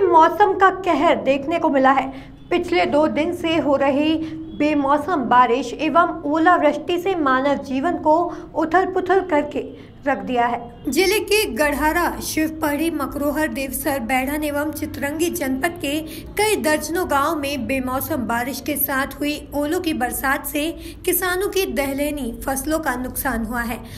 मौसम का कहर देखने को मिला है। पिछले दो दिन से हो रही बेमौसम बारिश एवं ओलावृष्टि से मानव जीवन को उथल पुथल करके रख दिया है। ज़िले के गढ़हरा शिवपड़ी मकरोहर, देवसर बैठन एवं चित्रंगी जनपद के कई दर्जनों गाँव में बेमौसम बारिश के साथ हुई। ओलों की बरसात से किसानों की दहलेनी फ़सलों का नुकसान हुआ है।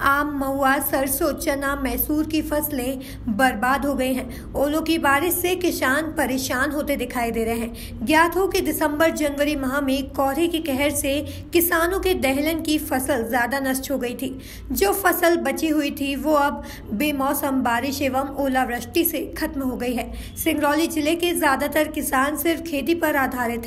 आम, महुआ, सरसों, चना, मैसूर की फ़सलें बर्बाद हो गई हैं। ओलों की बारिश से किसान परेशान होते दिखाई दे रहे हैं। ज्ञात हो कि दिसंबर, जनवरी माह में कोहरे की कहर से किसानों के दहलन की फ़सल ज़्यादा नष्ट हो गई थी। जो फ़सल बची हुई थी, वो अब बेमौसम बारिश एवं ओलावृष्टि से खत्म हो गई है। सिंगरौली ज़िले के ज़्यादातर किसान सिर्फ़ खेती पर आधारित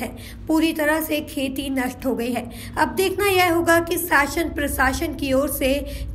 हैं। पूरी तरह से खेती नष्ट हो गई है। अब देखना यह होगा कि शासन प्रशासन की ओर से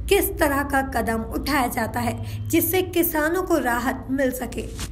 किस तरह का कदम उठाया जाता है, जिससे किसानों को राहत मिल सके।